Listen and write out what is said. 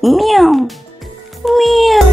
喵喵